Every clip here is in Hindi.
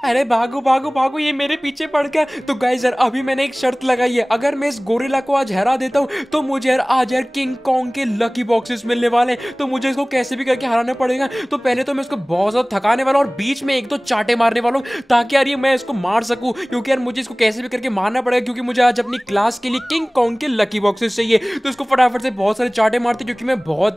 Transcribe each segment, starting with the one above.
अरे भागो भागो भागो, ये मेरे पीछे पड़ गया। तो गाइस यार, अभी मैंने एक शर्त लगाई है। अगर मैं इस गोरिल्ला को आज हरा देता हूँ तो मुझे, यार, आज, यार किंग कॉन्ग के लकी बॉक्सेस मिलने वाले हैं। तो मुझे इसको कैसे भी करके हराना पड़ेगा। तो पहले तो मैं इसको बहुत ज़्यादा थकाने वाला हूँ और बीच में एक दो चाटे मारने वाला हूँ, ताकि, यार, ये मैं इसको मार सकूँ। क्योंकि, यार, मुझे इसको कैसे भी करके मारना पड़ेगा, क्योंकि मुझे आज अपनी क्लास के लिए किंग कॉन्ग के लकी बॉक्सेस चाहिए। तो इसको फटाफट से बहुत सारे चाटे मारते, क्योंकि मैं बहुत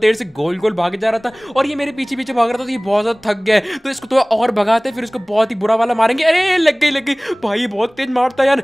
देर से गोल गोल भागे जा रहा था, और ये मेरे पीछे पीछे भाग रहा था तो ये बहुत ज़्यादा थक गया तो इसको थोड़ा और भगाते फिर इसको बहुत ही बुरा वाला मारेंगे। अरे, लग गई लग गई। भाई, बहुत तेज मारता है यार।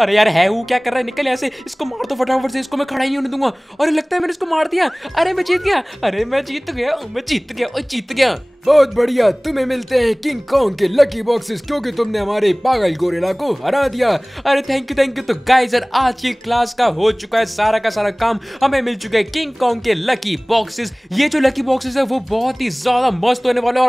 अरे यार, है वो, क्या कर रहा है? निकल ऐसे इसको मार दो फटाफट से, इसको मैं खड़ा ही होने दूँगा। अरे, लगता है मैंने इसको मार दिया। अरे, मैं जीत गया। अरे, मैं जीत गया, मैं जीत गया और जीत गया। बहुत बढ़िया, तुम्हें मिलते हैं किंग कॉन्ग के लकी बॉक्सेस क्योंकि तुमने हमारे पागल गोरिल्ला को हरा दिया। अरे थैंक यू थैंक यू तो गाइस यार, आज की क्लास का हो चुका है सारा का सारा काम। हमें मिल चुका है किंग कॉन्ग के लकी बॉक्सेस ये जो लकी बॉक्सेस है, वो बहुत ही ज़्यादा मस्त होने वाले और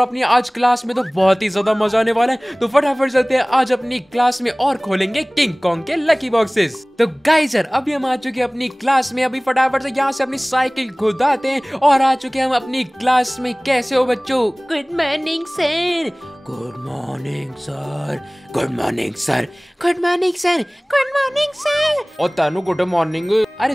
अपनी आज क्लास में तो बहुत ही ज़्यादा मज़ा आने वाला है। तो फटाफट चलते हैं, आज अपनी क्लास में और खोलेंगे किंग कॉन्ग के लकी बॉक्सेस तो गाइस यार, अभी हम आ चुके हैं अपनी क्लास में। अभी फटाफट से यहाँ से अपनी साइकिल खुदाते हैं और आ चुके हैं हम अपनी क्लास में। कैसे हो बच्चों? Good morning sir good morning sir good morning sir good morning sir good morning sir और तानू गुड मॉर्निंग अरे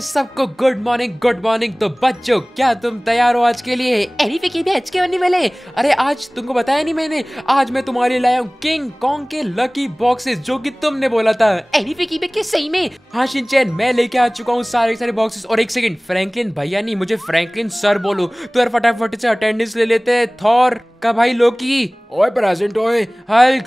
सबको गुड मॉर्निंग गुड मॉर्निंग तो बच्चों क्या तुम तैयार हो आज के लिए? एनी पे भी आज के होने वाले। अरे आज तुमको बताया नहीं मैंने आज मैं तुम्हारे लाया हूँ किंग कॉन्ग के लकी बॉक्सेस जो कि तुमने बोला था। एनी पे की सही में। हाँ शिनचैन मैं लेके आ चुका हूँ सारे सारे बॉक्सेस और एक सेकंड फ्रैंकलिन भैया नहीं मुझे फ्रैंकलिन सर बोलो। तो यार फटाफट से अटेंडेंस ले लेते हैं थॉर का भाई लोकी। ओए प्रेजेंट ओए Hulk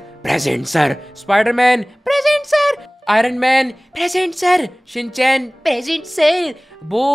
present sir Spiderman present sir Iron Man present sir Shinchan present sir वो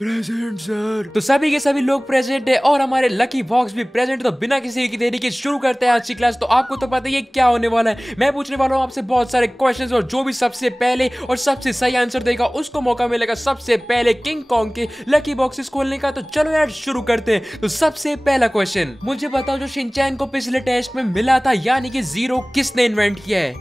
प्रेजेंट सर तो सभी के सभी लोग प्रेजेंट है और हमारे लकी बॉक्स भी प्रेजेंट तो बिना किसी की देरी के शुरू करते हैं आज की क्लास तो आपको तो पता ही क्या होने वाला है। मैं पूछने वाला हूँ आपसे बहुत सारे क्वेश्चंस और जो भी सबसे पहले और सबसे सही आंसर देगा उसको मौका मिलेगा सबसे पहले किंग कॉन्ग के लकी बॉक्सेस खोलने का। तो चलो यार शुरू करते हैं। तो सबसे पहला क्वेश्चन मुझे बताओ जो शिनचैन को पिछले टेस्ट में मिला था यानी कि ज़ीरो किसने इन्वेंट किया है?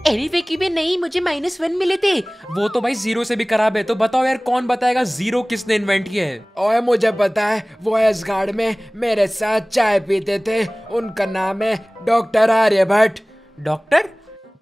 एनीवे की भी नहीं मुझे माइनस वन मिले थे। वो तो भाई ज़ीरो से भी खराब है। तो बताओ यार कौन बताएगा ज़ीरो किसने इन्वेंट किया है? ओए मुझे पता है, वो एसगार्ड में मेरे साथ चाय पीते थे। उनका नाम है डॉक्टर आर्यभट्ट। डॉक्टर?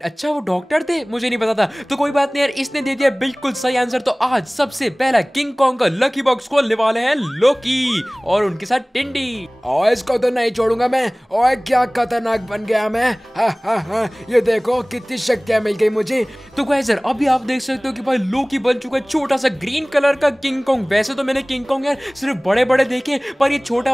अच्छा वो डॉक्टर थे? मुझे नहीं पता था। तो कोई बात नहीं यार, इसने दे दिया बिल्कुल सही आंसर। तो आज सबसे पहला किंग कॉन्ग का लकी बॉक्स खोलने वाले हैं लोकी और उनके साथ टिंडी ओए इसको तो नहीं छोड़ूँगा मैं। ओए क्या खतरनाक बन गया मैं। हा हा हा। ये देखो, कितनी शक्तियाँ मिल गई मुझे। तो यार, अभी आप देख सकते हो कि भाई लोकी बन चुका है छोटा सा ग्रीन कलर का किंग कॉन्ग वैसे तो मैंने किंग कॉन्ग यार सिर्फ़ बड़े बड़े देखे पर ये छोटा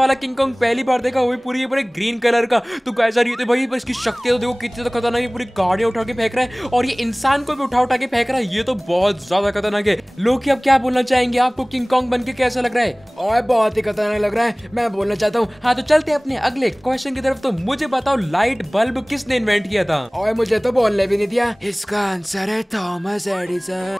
वाला किंग कॉन्ग पहली बार देखा, वो भी पूरी पूरे ग्रीन कलर का। तो गाइस यार, ये तो भाई इसकी शक्तियाँ तो देखो, कितनी तो खतरनाक पूरी गाड़ियाँ उठा के फेंक रहा है और ये इंसान को भी उठा उठा के फेंक रहा है। ये तो बहुत ज़्यादा खतरनाक है। लोग अब क्या बोलना चाहेंगे? आपको किंग कॉन्ग बन के कैसा लग रहा है? और बहुत ही खतरनाक लग रहा है। मैं बोलना चाहता हूँ। हाँ तो चलते हैं अपने अगले क्वेश्चन की तरफ़। तो मुझे बताओ लाइट बल्ब किसने इन्वेंट किया था? और मुझे तो बोलने भी नहीं दिया। इसका आंसर है थॉमस एडिसन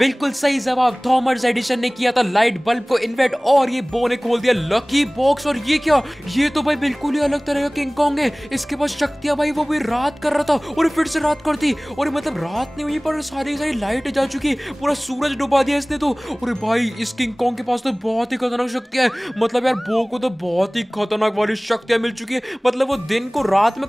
बिल्कुल सही जवाब। थॉमस एडिशन ने किया था लाइट बल्ब को इन्वेंट और ये बो ने खोल दिया लकी बॉक्स और ये क्या? ये तो भाई बिल्कुल ही अलग तरह का किंग कॉन्ग है। इसके पास शक्तियाँ भाई, वो भी रात कर रहा था और फिर से रात करती और मतलब रात नहीं हुई, पर सारी सारी लाइट जा चुकी। पूरा सूरज डुबा दिया इसने तो। और भाई, इस किंग कॉन्ग के पास तो बहुत ही खतरनाक शक्तियाँ है। मतलब यार बो को तो बहुत ही खतरनाक वाली शक्तियाँ मिल चुकी है। मतलब वो दिन को रात में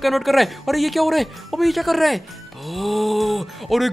कन्वर्ट कर रहा है। और ये क्या हो रहा है? अब, ये क्या कर रहा है? अरे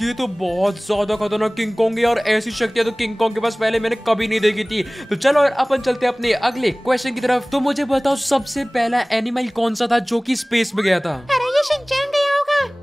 ये तो बहुत ज़्यादा खतरनाक किंग कॉन्ग है और ऐसी शक्तियाँ तो किंग कॉन्ग के पास पहले मैंने कभी नहीं देखी थी। तो चलो और अपन चलते अपने अगले क्वेश्चन की तरफ़। तो मुझे बताओ, सबसे पहला एनिमल कौन सा था जो की स्पेस में गया था?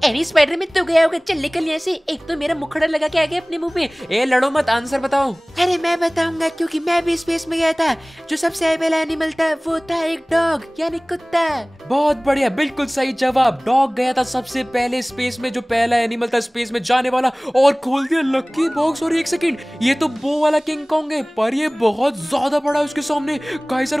एनी स्पाइडर में तो गया होगा। चल निकल यहाँ से। एक तो मेरा मुखड़ा लगा के आ गया अपने मुँह पे। ए लड़ो मत आंसर बताओ। अरे मैं बताऊँगा क्योंकि मैं भी स्पेस में गया था। जो सबसे पहला एनिमल था वो था एक डॉग यानी कुत्ता। बहुत बढ़िया बिल्कुल सही जवाब। डॉग गया था सबसे पहले स्पेस में जो पहला एनिमल था स्पेस में जाने वाला। और खोल दिया लकी बॉक्स और एक सेकंड ये तो बो वाला किंग कॉन्ग है पर ये बहुत ज़्यादा बड़ा है उसके सामने। गाइस सर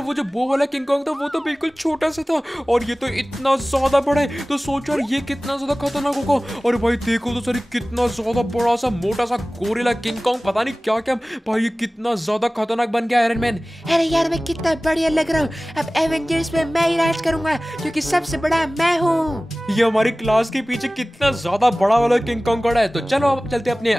वो जो बो वाला किंग कॉन्ग था वो तो बिल्कुल छोटा सा था। और ये तो इतना ज़्यादा बड़ा है। तो सोचो ये कितना ज़्यादा खतरनाक होगा और भाई देखो तो सर कितना ज़्यादा बड़ा सा मोटा सा गोरिल्ला किंग कॉन्ग पता नहीं क्या क्या। भाई ये कितना ज़्यादा खतरनाक बन गया आयरन मैन अरे यार मैं कितना बढ़िया लग रहा हूँ। अब एवेंजर्स में मैं ही राज करूँगा क्योंकि सबसे बड़ा मैं हूँ। ये हमारी क्लास के पीछे कितना ज़्यादा बड़ा वाला किंग कॉन्ग खड़ा है। तो चलो अब चलते अपने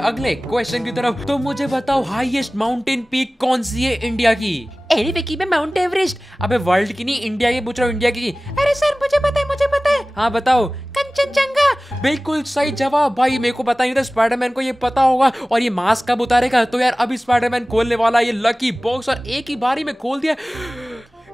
अगले क्वेश्चन की तरफ़। तो मुझे बताओ हाईएस्ट माउंटेन पीक कौन सी है इंडिया की? एनी विकी में माउंट एवरेस्ट अबे वर्ल्ड की नहीं इंडिया की पूछ रहा हूँ इंडिया की। अरे सर मुझे पता है मुझे पता है। हाँ बताओ। कंचनजंगा। बिल्कुल सही जवाब। भाई, मेरे को नहीं था स्पाइडरमैन को ये पता होगा और ये मास्क कब उतारेगा। तो यार, अभी स्पाइडरमैन खोलने वाला ये लकी बॉक्स और एक ही बारी में खोल दिया।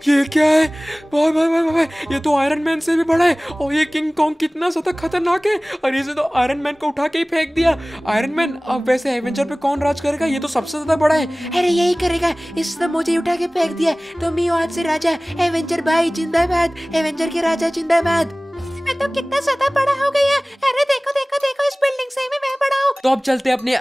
ये क्या है? भाई भाई भाई भाई ये तो आयरन मैन से भी बड़ा है और ये किंग कॉन्ग कितना ज़्यादा खतरनाक है और इसे तो आयरन मैन को उठा के ही फेंक दिया। आयरन मैन अब वैसे एवेंजर पे कौन राज करेगा? ये तो सबसे ज़्यादा बड़ा है। अरे, यही करेगा। इसने मुझे उठा के फेंक दिया। तो मैं आज से राजा एवेंजर भाई, जिंदाबाद। एवेंजर के राजा, जिंदाबाद। मैं तो कितना ज़्यादा बड़ा हो गया। अरे देखो देखो देखो इस बिल्डिंग से भी मैं बड़ा हूँ। तो अब चलते हैं अपने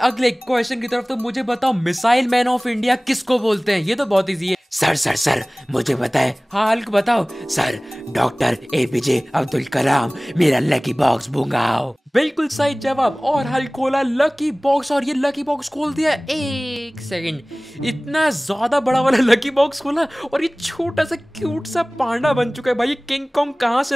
अगले क्वेश्चन की तरफ़। तो मुझे बताओ मिसाइल मैन ऑफ़ इंडिया किसको बोलते हैं? ये तो बहुत ईजी है। सर सर सर मुझे बताए। हाँ हल्क बताओ। Sir doctor A P J Abdul Kalam मेरा लकी बॉक्स बुंगाओ बिल्कुल सही जवाब। और हल खोला लकी बॉक्स और ये लकी बॉक्स खोल दिया। एक सेकंड इतना ज़्यादा बड़ा वाला लकी बॉक्स खोला, और ये छोटा सा क्यूट सा पांडा बन चुका है। भाई, ये किंग कॉन्ग कहाँ से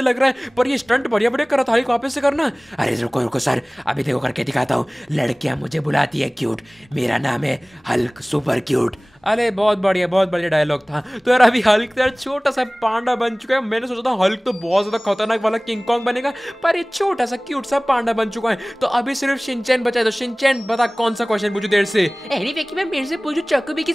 लग रहा है? पर ये स्टंट बढ़िया बढ़िया करा था। वापस से करना। अरे, रुको रुको सर। अभी देखो, करके दिखाता हूँ। लड़कियाँ मुझे बुलाती है क्यूट मेरा नाम है हल्क सुपर क्यूट अरे, बहुत बढ़िया बहुत बढ़िया डायलॉग था। तो यार, अभी हल्क यार छोटा सा पांडा बन चुका है। मैंने सोचा था हल्क तो बहुत ज़्यादा खतरनाक वाला किंग कॉन्ग बनेगा, पर ये छोटा सा क्यूट सा पांडा बन चुका है। तो अभी सिर्फ़ शिनचैन बचा है। तो शिनचैन बता कौन सा क्वेश्चन पूछू देर से? एनी वेकी मैं मेरे से पूछू चौकोबी की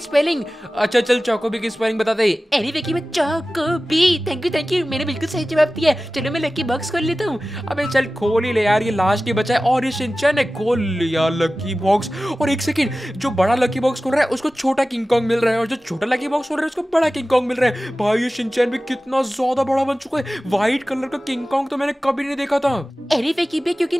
स्पेलिंग अच्छा चल चौकोबी की स्पेलिंग बता दे एनी वेकी में चौकोबी। थैंक यू थैंक यू मैंने बिल्कुल सही जवाब दिया चलो मैं लकी बॉक्स खोल लेता हूँ। अबे चल खोल ही ले यार ये लास्ट ही बचा है। और ये शिनचैन ने खोल लिया लकी बॉक्स और एक सेकंड जो बड़ा लकी बॉक्स खोल रहा है उसको छोटा किंग कॉन्ग मिल रहा है। और जो छोटा लकी बॉक्स खोल रहा है उसको बड़ा किंग कॉन्ग मिल रहा है। भाई ये शिनचैन भी कितना ज़्यादा बड़ा बन चुका है। व्हाइट कलर का किंग कॉन्ग तो मैंने कभी नहीं देखा था। एनी पे क्योंकि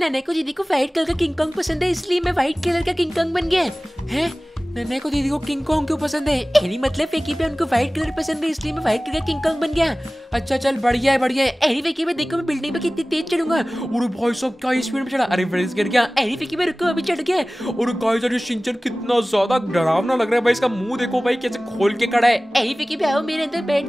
नन्हे को दीदी को व्हाइट कलर का किंग कॉन्ग पसंद है, इसलिए मैं व्हाइट कलर का किंग कॉन्ग बन गया। हैं? नन्हे को दीदी को किंग कॉन्ग क्यों पसंद है। एनी मतलब फेकी पे उनको व्हाइट कलर पसंद है, इसलिए मैं व्हाइट कलर किंग कॉन्ग बन गया। अच्छा चल, बढ़िया है बढ़िया है। एनी वेकी में देखो, मैं बिल्डिंग पे कितनी तेज चढ़ूँगा। अरे भाई साहब, क्या स्पीड में चढ़ा। अरे फ्रेंड्स गिर गया। एनी वेकी में रुको अभी चढ़ गया। और गाइस ये शिनचैन कितना ज़्यादा डरावना लग रहा है भाई, इसका मुँह देखो भाई, कैसे खोल के खड़ा है। एनी वेकी पे आओ, मेरे अंदर बैठ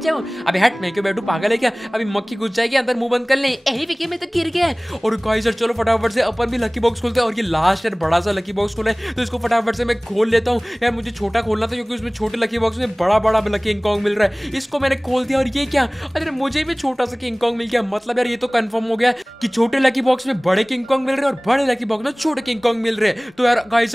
जाओ। अबे हट, मैं क्यों बैठू? पागल है क्या? अभी मक्खी घुस जाएगी, अंदर मुँह बंद कर ले। एनी वेकी में तो गिर गया। और गाइस चलो फटाफट से अपन भी लकी बॉक्स खोलते हैं। और ये लास्ट यार, बड़ा सा लकी बॉक्स खोला है। तो इसको फटाफट से मैं खोल लेता हूँ। यार, मुझे छोटा खोलना था क्योंकि उसमें छोटे लकी बॉक्स में बड़ा बड़ा लकी इंकॉन्ग मिल रहा है। इसको मैंने खोल दिया और ये क्या? अरे, मुझे भी छोटा सा किंग कॉन्ग मिल गया। मतलब यार, ये तो कन्फर्म हो गया। कि छोटे लकी बॉक्स में बड़े किंग कॉन्ग मिल रहे हैं और बड़े लकी बॉक्स में छोटे किंग कॉन्ग मिल रहे हैं। तो यार गाइस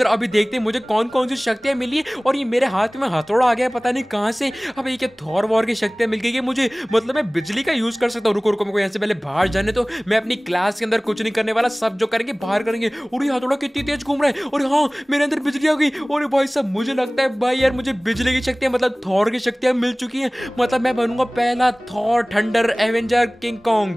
यार अभी देखते हैं मुझे कौन कौन सी शक्तियाँ मिली और ये मेरे हाथ में हथौड़ा आ गया पता नहीं कहाँ से। अब ये क्या थौर वॉर की शक्तियाँ मिल गई है मुझे मतलब मैं बिजली का यूज़ कर सकता हूँ। रुको रुको, मेरे को यहाँ से पहले बाहर जाने तो मैं अपनी क्लास के अंदर कुछ नहीं करने वाला, सब जो करेंगे, बाहर करेंगे। और ये हथौड़ा कितनी तेज घूम रहा है। और हाँ मेरे अंदर बिजली आ गई। और भाई साहब मुझे लगता है, भाई यार, मुझे बिजली की शक्तियाँ मतलब थॉर की शक्तियाँ मिल चुकी हैं। मतलब मैं बनूँगा पहला Thor thunder Avenger King Kong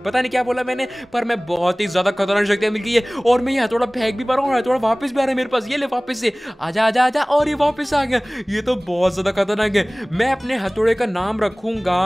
पता नहीं क्या बोला मैंने, पर मैं बहुत ही ज़्यादा खतरनाक शक्तियाँ मिल गई है। और मैं ये हथौड़ा फेंक भी पा रहा हूँ हथौड़ा वापस भी आ रहा है मेरे पास। ये ले वापस से। आजा आजा आजा, और ये वापस आ गया। ये तो बहुत ज़्यादा खतरनाक है। मैं अपने हथौड़े का नाम रखूँगा।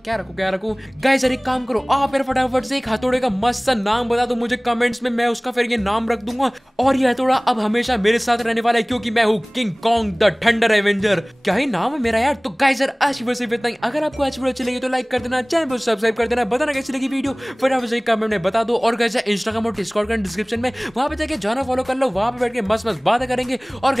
क्या रखूँ क्या रखूँ? गाइस यार एक काम करो। आप फिर फटाफट से एक हथौड़े का मस्त सा नाम बता दो मुझे कमेंट्स में। मैं उसका फिर ये नाम रख दूँगा। और ये हथौड़ा अब हमेशा मेरे साथ रहने वाला है, क्योंकि मैं हूँ King Kong the thunder Avenger क्या ही नाम है मेरा यार? तो गाइस यार आज वीडियो सिर्फ़ इतना ही। अगर आपको आज वीडियो अच्छी लगी तो लाइक कर देना चैनल को सब्सक्राइब कर देना, बताना कैसी लगी वीडियो फटाफट से कमेंट में बता दो। और कैसे इंस्टाग्राम और डिस्कॉर्ड का डिस्क्रिप्शन में वहाँ पर जाकर जाना फॉलो कर लो। वहाँ पर बैठ के मस्त मस्त बातें करेंगे। और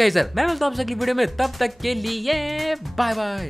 यार मैं मिलता हूँ अगली वीडियो में। तब तक के लिए बाय बाय